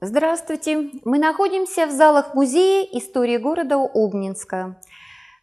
Здравствуйте! Мы находимся в залах музея истории города Обнинска.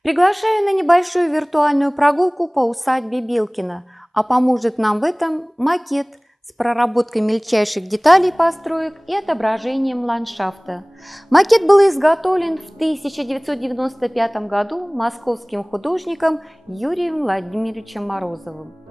Приглашаю на небольшую виртуальную прогулку по усадьбе Белкина, а поможет нам в этом макет с проработкой мельчайших деталей построек и отображением ландшафта. Макет был изготовлен в 1995 году московским художником Юрием Владимировичем Морозовым.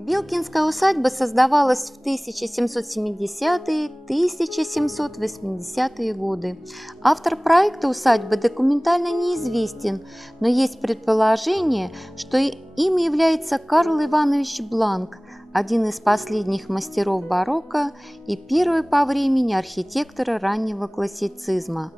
Белкинская усадьба создавалась в 1770-1780-е годы. Автор проекта усадьбы документально неизвестен, но есть предположение, что им является Карл Иванович Бланк, один из последних мастеров барокко и первый по времени архитектора раннего классицизма.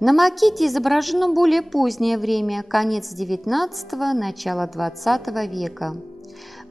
На макете изображено более позднее время, конец XIX – начало XX века.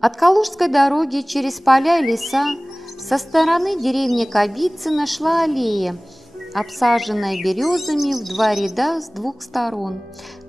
От Калужской дороги через поля и леса со стороны деревни Кабицына шла аллея, обсаженная березами в два ряда с двух сторон.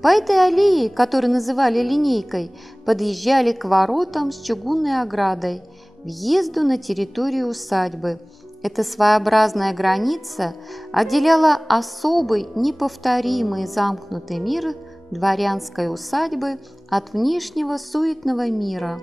По этой аллее, которую называли линейкой, подъезжали к воротам с чугунной оградой, въезду на территорию усадьбы. Эта своеобразная граница отделяла особый, неповторимый замкнутый мир – дворянской усадьбы от внешнего суетного мира.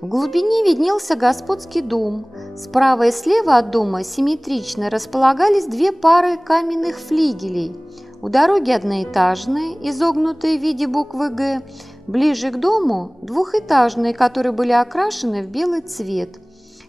В глубине виднелся господский дом. Справа и слева от дома симметрично располагались две пары каменных флигелей. У дороги одноэтажные, изогнутые в виде буквы «Г», ближе к дому двухэтажные, которые были окрашены в белый цвет.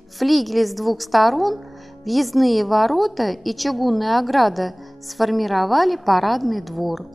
Флигели с двух сторон, въездные ворота и чугунная ограда сформировали парадный двор.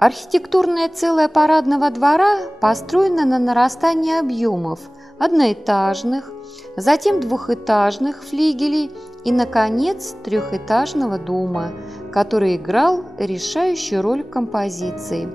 Архитектурная целая парадного двора построена на нарастании объемов одноэтажных, затем двухэтажных флигелей и, наконец, трехэтажного дома, который играл решающую роль в композиции.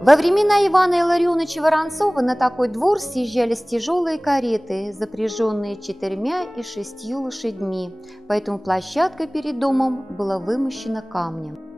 Во времена Ивана Илларионовича Воронцова на такой двор съезжались тяжелые кареты, запряженные четырьмя и шестью лошадьми, поэтому площадка перед домом была вымощена камнем.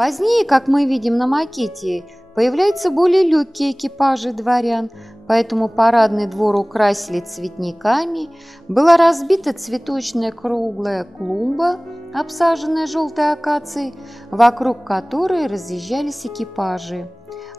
Позднее, как мы видим на макете, появляются более легкие экипажи дворян, поэтому парадный двор украсили цветниками, была разбита цветочная круглая клумба, обсаженная желтой акацией, вокруг которой разъезжались экипажи.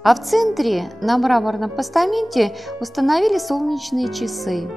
А в центре на мраморном постаменте установили солнечные часы.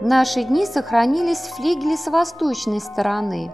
В наши дни сохранились флигели с восточной стороны.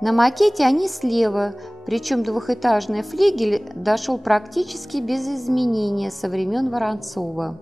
На макете они слева, причем двухэтажный флигель дошел практически без изменения со времен Воронцова.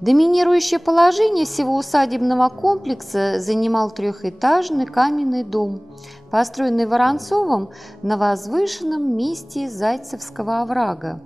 Доминирующее положение всего усадебного комплекса занимал трехэтажный каменный дом, построенный Воронцовым на возвышенном месте Зайцевского оврага.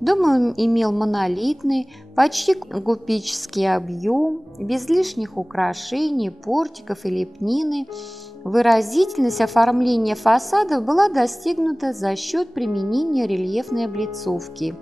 Дом имел монолитный, почти купеческий объем, без лишних украшений, портиков и лепнины. Выразительность оформления фасадов была достигнута за счет применения рельефной облицовки.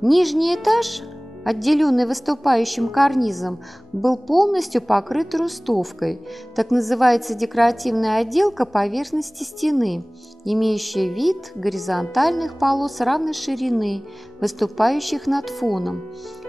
Нижний этаж отделенный выступающим карнизом, был полностью покрыт рустовкой, так называется декоративная отделка поверхности стены, имеющая вид горизонтальных полос равной ширины, выступающих над фоном.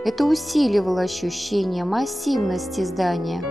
Это усиливало ощущение массивности здания.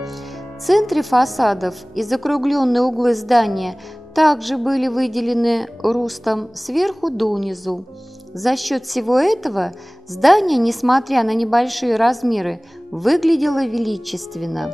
В центре фасадов и закругленные углы здания также были выделены рустом сверху донизу. За счет всего этого здание, несмотря на небольшие размеры, выглядело величественно.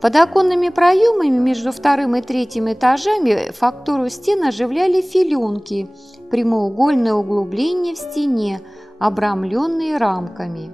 Под оконными проемами между вторым и третьим этажами фактуру стен оживляли филенки, прямоугольное углубление в стене, обрамленные рамками.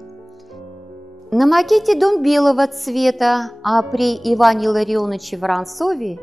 На макете дом белого цвета, а при Иване Ларионовиче Воронцове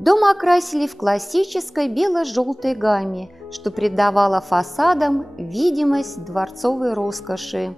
дом окрасили в классической бело-желтой гамме – что придавало фасадам видимость дворцовой роскоши.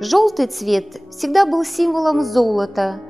Желтый цвет всегда был символом золота,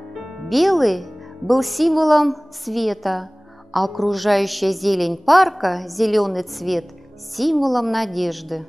белый был символом света, а окружающая зелень парка, зеленый цвет, символом надежды.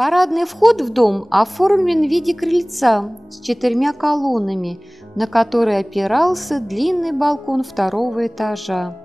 Парадный вход в дом оформлен в виде крыльца с четырьмя колоннами, на которые опирался длинный балкон второго этажа.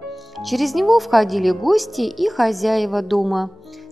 Через него входили гости и хозяева дома.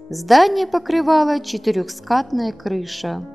Здание покрывала четырехскатная крыша.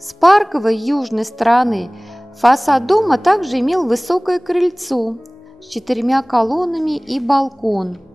С парковой южной стороны фасад дома также имел высокое крыльцо с четырьмя колоннами и балкон.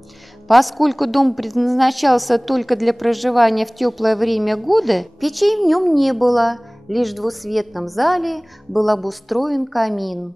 Поскольку дом предназначался только для проживания в теплое время года, печей в нем не было, лишь в двусветном зале был обустроен камин.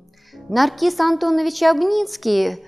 Наркис Антонович Обницкий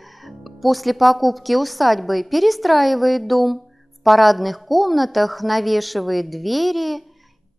после покупки усадьбы перестраивает дом, в парадных комнатах навешивает двери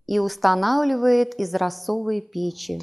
и устанавливает израсовые печи.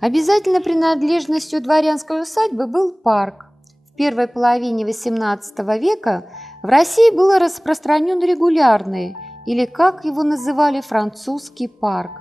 Обязательно принадлежностью дворянской усадьбы был парк. В первой половине XVIII века в России был распространен регулярный, или как его называли, французский парк.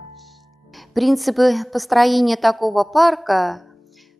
Принципы построения такого парка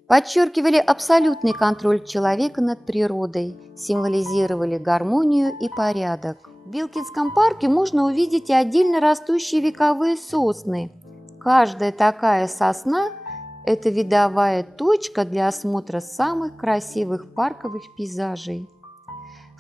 подчеркивали абсолютный контроль человека над природой, символизировали гармонию и порядок. В Билкинском парке можно увидеть и отдельно растущие вековые сосны. Каждая такая сосна – это видовая точка для осмотра самых красивых парковых пейзажей.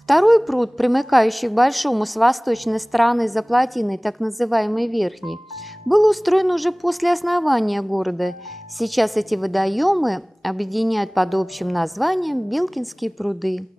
Второй пруд, примыкающий к большому с восточной стороны за плотиной, так называемой Верхней, был устроен уже после основания города. Сейчас эти водоемы объединяют под общим названием Билкинские пруды.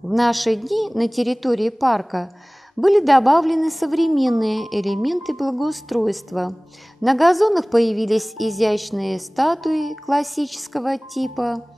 В наши дни на территории парка были добавлены современные элементы благоустройства. На газонах появились изящные статуи классического типа.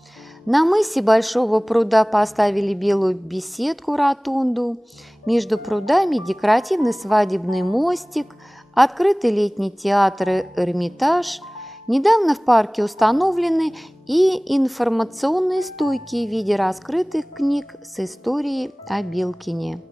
На мысе Большого пруда поставили белую беседку-ротунду. Между прудами декоративный свадебный мостик, открытый летний театр «Эрмитаж», Недавно в парке установлены и информационные стойки в виде раскрытых книг с историей о Белкине.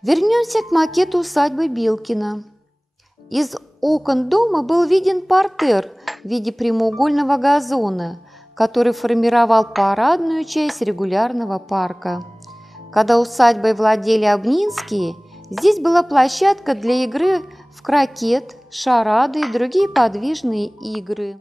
Вернемся к макету усадьбы Белкина. Из окон дома был виден портер в виде прямоугольного газона, который формировал парадную часть регулярного парка. Когда усадьбой владели Обнинские, здесь была площадка для игры в крокет, шарады и другие подвижные игры.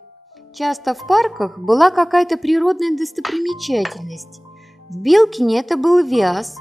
Часто в парках была какая-то природная достопримечательность. В Белкине это был вяз,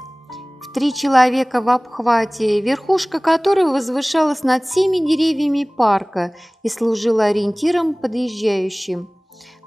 в три человека в обхвате, верхушка которой возвышалась над всеми деревьями парка и служила ориентиром подъезжающим.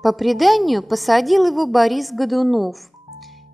По преданию посадил его Борис Годунов.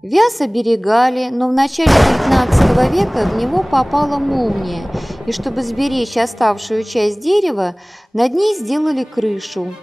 Вяз оберегали, но в начале XIX века в него попала молния, и чтобы сберечь оставшую часть дерева, над ней сделали крышу.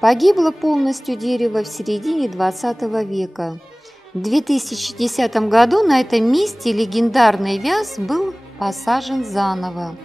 Погибло полностью дерево в середине XX века. В 2010 году на этом месте легендарный вяз был посажен заново.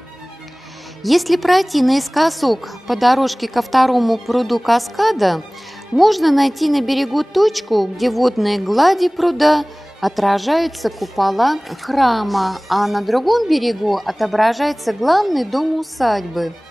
Если пройти наискосок по дорожке ко второму пруду каскада, можно найти на берегу точку, где водные глади пруда отражаются купола храма, а на другом берегу отображается главный дом усадьбы –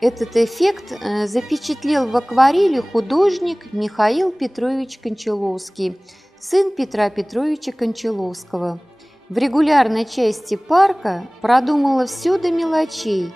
этот эффект э, запечатлел в акварели художник Михаил Петрович Кончаловский, сын Петра Петровича Кончаловского. В регулярной части парка продумала все до мелочей.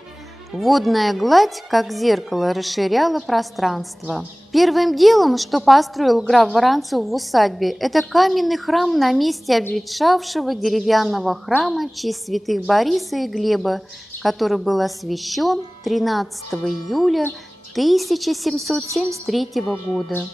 Водная гладь, как зеркало, расширяла пространство. Первым делом, что построил граф Воронцов в усадьбе, это каменный храм на месте обветшавшего деревянного храма в честь святых Бориса и Глеба, который был освящен 13 июля 1773 года.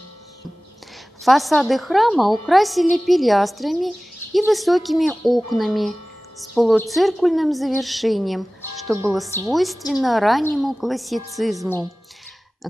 Фасады храма украсили пилястрами и высокими окнами с полуциркульным завершением, что было свойственно раннему классицизму.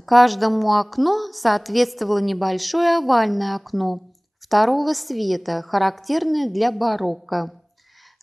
Каждому окну соответствовало небольшое овальное окно второго света, характерное для барокко.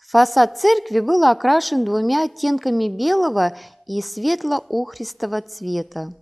Фасад церкви был окрашен двумя оттенками белого и светло-охристого цвета.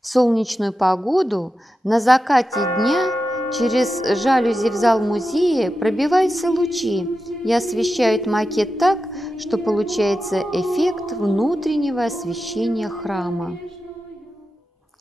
В солнечную погоду на закате дня через жалюзи в зал музея пробиваются лучи и освещают макет так, что получается эффект внутреннего освещения храма.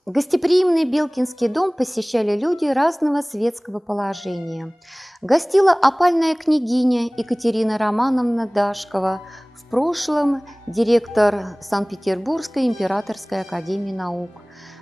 Гостеприимный Белкинский дом посещали люди разного светского положения – Гостила опальная княгиня Екатерина Романовна Дашкова, в прошлом директор Санкт-Петербургской императорской академии наук.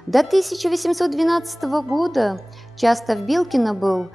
До 1812 года часто в Белкино был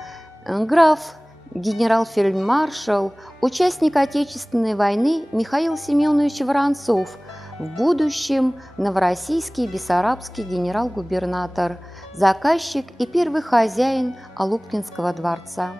э, граф, генерал-фельдмаршал, участник Отечественной войны Михаил Семенович Воронцов, в будущем новороссийский бессарабский генерал-губернатор, заказчик и первый хозяин Алупкинского дворца.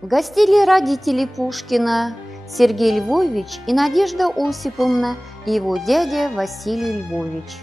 Гостили родители Пушкина, Сергей Львович и Надежда Осиповна и его дядя Василий Львович.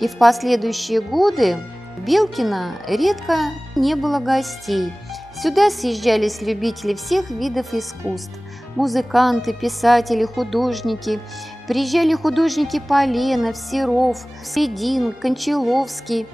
И в последующие годы Белкина редко не было гостей. Сюда съезжались любители всех видов искусств – музыканты, писатели, художники. Приезжали художники Поленов, Серов, Средин, Кончаловский.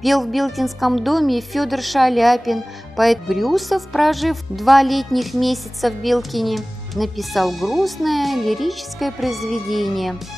Пел в Белкинском доме Федор Шаляпин, поэт Брюсов, прожив два летних месяца в Белкине, написал грустное лирическое произведение –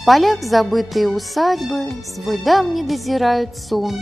в полях забытые усадьбы свой давний дозирают сон,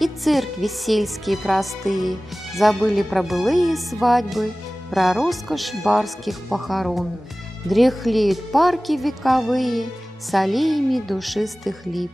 И церкви сельские простые забыли про былые свадьбы, Про роскошь барских похорон. Дряхлеют парки вековые с аллеями душистых лип.